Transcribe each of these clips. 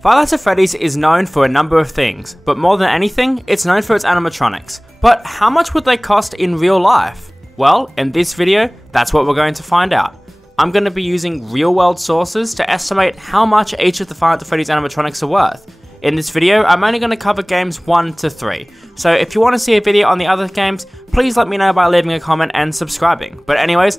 Five Freddy's is known for a number of things, but more than anything, it's known for its animatronics. But how much would they cost in real life? Well, in this video, that's what we're going to find out. I'm going to be using real world sources to estimate how much each of the Five Freddy's animatronics are worth. In this video, I'm only going to cover games 1 to 3, so if you want to see a video on the other games, please let me know by leaving a comment and subscribing. But anyways,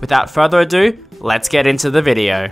without further ado, let's get into the video.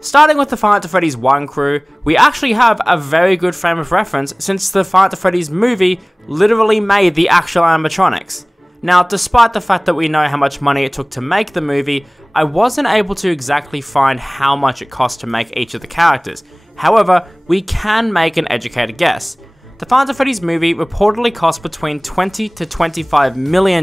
Starting with the Nights at Freddy's 1 crew, we actually have a very good frame of reference since the Nights at Freddy's movie literally made the actual animatronics. Now, despite the fact that we know how much money it took to make the movie, I wasn't able to exactly find how much it cost to make each of the characters. However, we can make an educated guess. The Nights at Freddy's movie reportedly cost between 20 to 25 million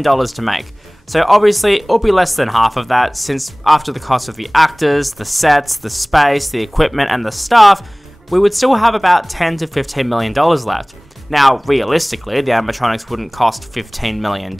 dollars to make. So obviously it'll be less than half of that since after the cost of the actors, the sets, the space, the equipment and the staff, we would still have about 10 to 15 million dollars left. Now, realistically, the animatronics wouldn't cost $15 million.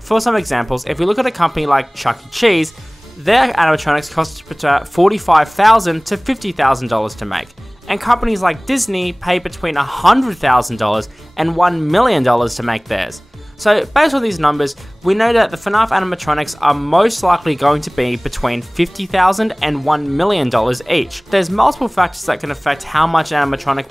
For some examples, if we look at a company like Chuck E. Cheese, their animatronics cost 45,000 to $50,000 to make, and companies like Disney pay between $100,000 and $1 million to make theirs. So, based on these numbers, we know that the FNAF animatronics are most likely going to be between $50,000 and $1 million each. There's multiple factors that can affect how much an animatronic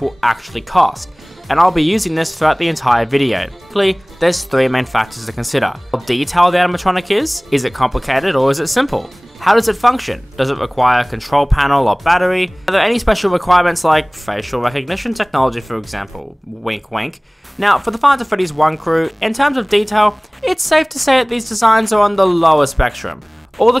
will actually cost and I'll be using this throughout the entire video. Clearly, there's three main factors to consider. How detailed the animatronic is? Is it complicated or is it simple? How does it function? Does it require a control panel or battery? Are there any special requirements like facial recognition technology for example? Wink wink. Now, for the at Freddy's 1 crew, in terms of detail, it's safe to say that these designs are on the lower spectrum. All the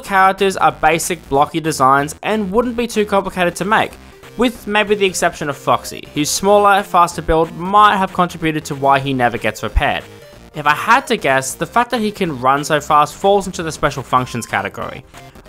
characters are basic blocky designs and wouldn't be too complicated to make, with maybe the exception of Foxy, whose smaller, faster build might have contributed to why he never gets repaired. If I had to guess, the fact that he can run so fast falls into the special functions category.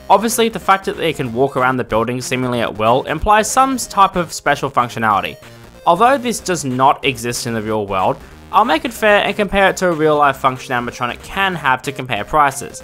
Obviously, the fact that he can walk around the building seemingly at will implies some type of special functionality. Although this does not exist in the real world, I'll make it fair and compare it to a real life function animatronic can have to compare prices.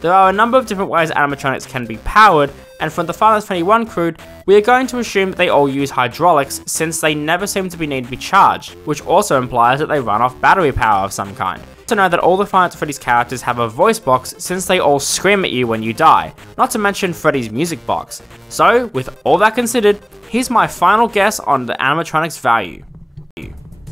There are a number of different ways animatronics can be powered, and from the Freddy's 21 crew, we are going to assume that they all use hydraulics since they never seem to be need to be charged, which also implies that they run off battery power of some kind. To know that all the Nights Freddy's characters have a voice box since they all scream at you when you die, not to mention Freddy's music box. So, with all that considered, here's my final guess on the animatronics value.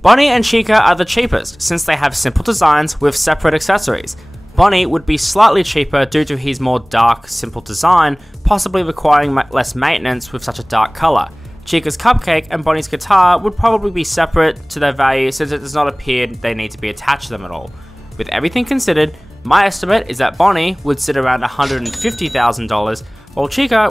Bonnie and Chica are the cheapest since they have simple designs with separate accessories, Bonnie would be slightly cheaper due to his more dark, simple design, possibly requiring less maintenance with such a dark colour. Chica's cupcake and Bonnie's guitar would probably be separate to their value since it does not appear they need to be attached to them at all. With everything considered, my estimate is that Bonnie would sit around $150,000, while Chica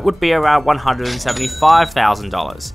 would be around $175,000.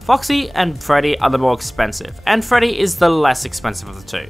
Foxy and Freddy are the more expensive, and Freddy is the less expensive of the two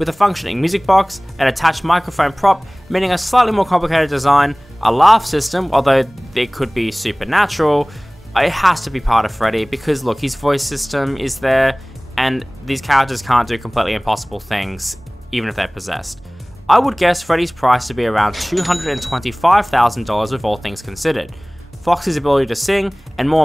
with a functioning music box, an attached microphone prop, meaning a slightly more complicated design, a laugh system, although it could be supernatural, it has to be part of Freddy because look, his voice system is there, and these characters can't do completely impossible things, even if they're possessed. I would guess Freddy's price to be around $225,000 with all things considered. Foxy's ability to sing, and more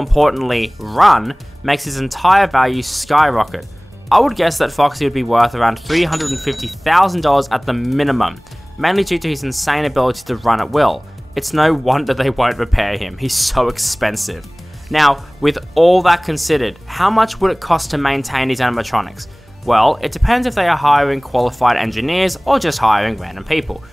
importantly, run, makes his entire value skyrocket, I would guess that Foxy would be worth around $350,000 at the minimum, mainly due to his insane ability to run at will. It's no wonder they won't repair him, he's so expensive. Now, with all that considered, how much would it cost to maintain these animatronics? Well, it depends if they are hiring qualified engineers or just hiring random people.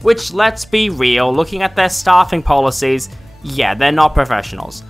Which, let's be real, looking at their staffing policies, yeah, they're not professionals.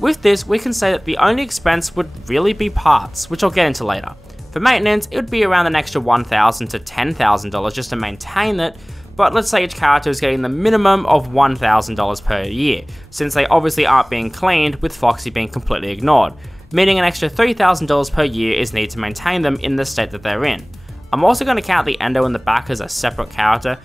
With this, we can say that the only expense would really be parts, which I'll get into later. For maintenance, it would be around an extra 1,000 to $10,000 just to maintain it, but let's say each character is getting the minimum of $1,000 per year, since they obviously aren't being cleaned with Foxy being completely ignored, meaning an extra $3,000 per year is needed to maintain them in the state that they're in. I'm also going to count the Endo in the back as a separate character,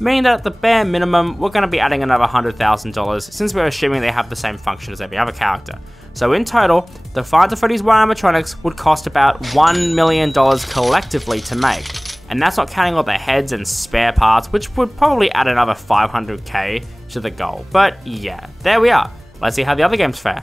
meaning that at the bare minimum, we're going to be adding another $100,000 since we're assuming they have the same function as every other character. So in total, the Five Freddy's 1 animatronics would cost about $1 million collectively to make. And that's not counting all the heads and spare parts, which would probably add another 500k to the goal. But yeah, there we are. let's see how the other games fare.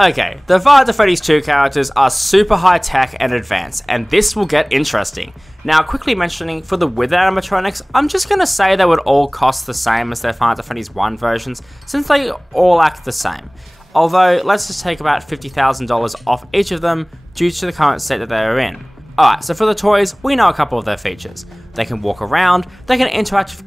Okay, the Five to Freddy's 2 characters are super high tech and advanced, and this will get interesting. Now, quickly mentioning for the with animatronics, I'm just gonna say they would all cost the same as their to Freddy's 1 versions, since they all act the same. Although, let's just take about $50,000 off each of them due to the current state that they are in. Alright, so for the toys, we know a couple of their features. They can walk around, they can interact with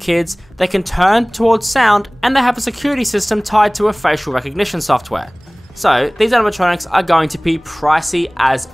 kids, they can turn towards sound, and they have a security system tied to a facial recognition software. So, these animatronics are going to be pricey as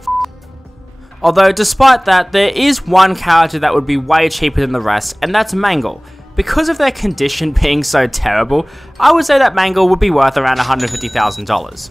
Although, despite that, there is one character that would be way cheaper than the rest, and that's Mangle. Because of their condition being so terrible, I would say that Mangle would be worth around $150,000,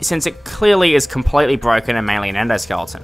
since it clearly is completely broken and mainly an endoskeleton.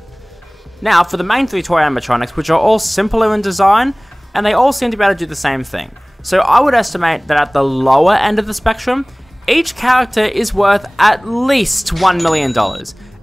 Now, for the main three toy animatronics, which are all simpler in design, and they all seem to be able to do the same thing. So I would estimate that at the lower end of the spectrum, each character is worth at least $1 million,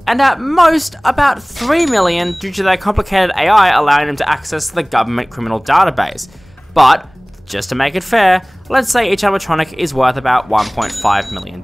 and at most about 3 million due to their complicated AI allowing them to access the government criminal database. But, just to make it fair, let's say each animatronic is worth about $1.5 million.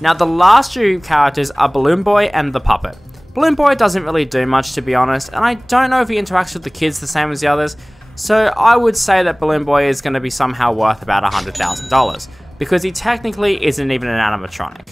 Now the last two characters are Balloon Boy and the Puppet. Balloon Boy doesn't really do much to be honest, and I don't know if he interacts with the kids the same as the others, so I would say that Balloon Boy is going to be somehow worth about $100,000 because he technically isn't even an animatronic.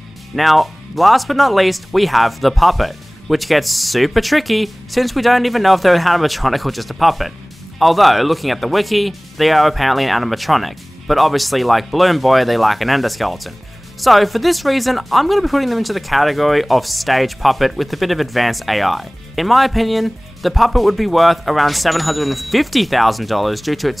Now, last but not least, we have the puppet, which gets super tricky since we don't even know if they're an animatronic or just a puppet. Although, looking at the wiki, they are apparently an animatronic, but obviously like Balloon Boy, they lack an endoskeleton. So for this reason, I'm going to be putting them into the category of stage puppet with a bit of advanced AI. In my opinion, the puppet would be worth around $750,000 due to its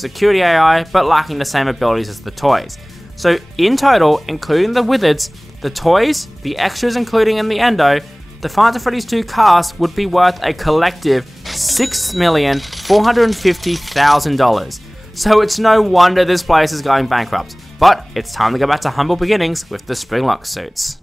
security AI, but lacking the same abilities as the toys. So in total, including the wizards, the toys, the extras including in the endo, the to Freddy's 2 cast would be worth a collective $6,450,000. So it's no wonder this place is going bankrupt. But it's time to go back to humble beginnings with the Springlock suits.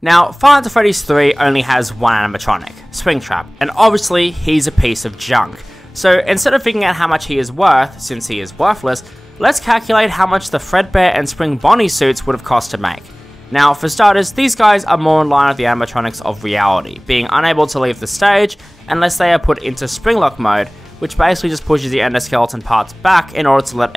Now, to Freddy's 3 only has one animatronic, Springtrap, and obviously he's a piece of junk. So instead of figuring out how much he is worth, since he is worthless, let's calculate how much the Fredbear and Spring Bonnie suits would have cost to make. Now, for starters, these guys are more in line with the animatronics of reality, being unable to leave the stage unless they are put into Springlock mode, which basically just pushes the endoskeleton parts back in order to let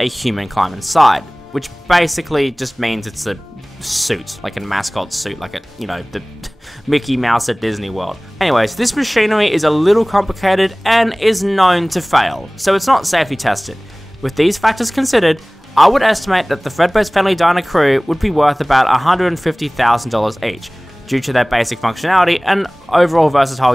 a human climb inside, which basically just means it's a suit, like a mascot suit, like a, you know, the Mickey Mouse at Disney World. Anyways, this machinery is a little complicated and is known to fail, so it's not safety tested. With these factors considered, I would estimate that the Fredbear's Family Diner crew would be worth about $150,000 each, due to their basic functionality and overall versatile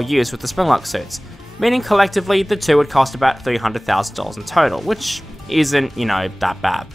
use with the Springlock suits, meaning collectively the two would cost about $300,000 in total, which isn't, you know, that bad.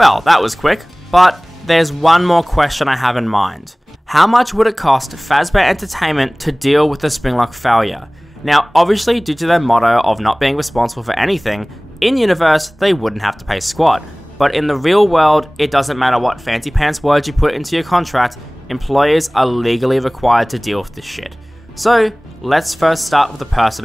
Well, that was quick, but there's one more question I have in mind. How much would it cost Fazbear Entertainment to deal with the Springlock failure? Now, obviously, due to their motto of not being responsible for anything, in universe, they wouldn't have to pay squat. But in the real world, it doesn't matter what fancy pants words you put into your contract, employers are legally required to deal with this shit. So, let's first start with the person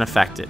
affected.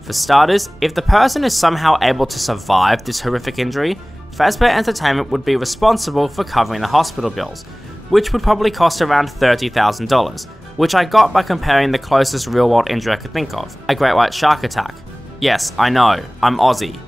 For starters, if the person is somehow able to survive this horrific injury, Fazbear Entertainment would be responsible for covering the hospital bills, which would probably cost around $30,000, which I got by comparing the closest real world injury I could think of, a great white shark attack. Yes, I know, I'm Aussie.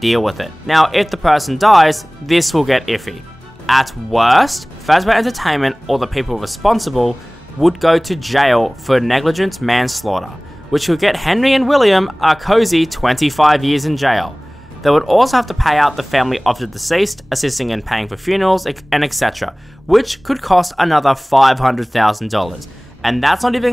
Deal with it. Now, if the person dies, this will get iffy. At worst, Fazbear Entertainment or the people responsible would go to jail for negligent manslaughter, which would get Henry and William a cozy 25 years in jail. They would also have to pay out the family of the deceased, assisting in paying for funerals and etc., which could cost another $500,000. And that's not even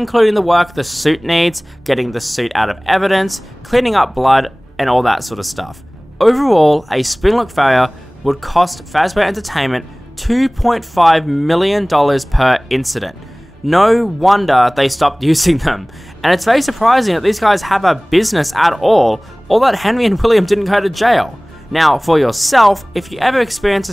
including the work the suit needs, getting the suit out of evidence, cleaning up blood, and all that sort of stuff. Overall, a Springlock failure would cost Fazbear Entertainment $2.5 million per incident. No wonder they stopped using them. And it's very surprising that these guys have a business at all, or that Henry and William didn't go to jail. Now, for yourself, if you ever experience a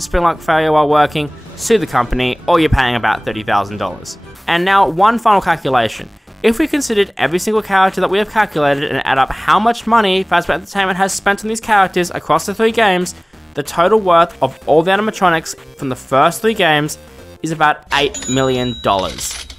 Springlock failure while working, sue the company, or you're paying about $30,000. And now, one final calculation. If we considered every single character that we have calculated and add up how much money Fazbear Entertainment has spent on these characters across the three games, the total worth of all the animatronics from the first three games is about $8 million.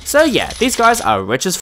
So yeah, these guys are rich as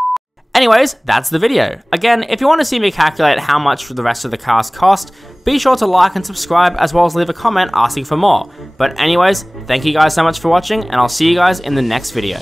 Anyways, that's the video. Again, if you want to see me calculate how much the rest of the cast cost, be sure to like and subscribe as well as leave a comment asking for more. But anyways, thank you guys so much for watching and I'll see you guys in the next video.